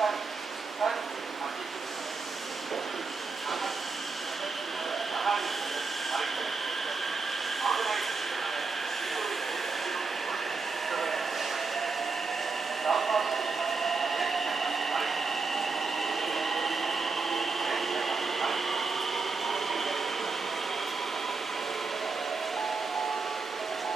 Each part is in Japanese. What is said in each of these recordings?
감사합니다.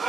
高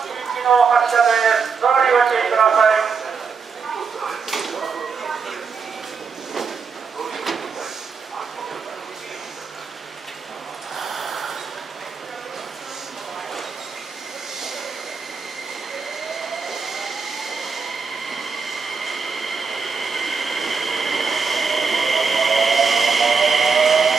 槻行きの発車です。どのようにご注意ください。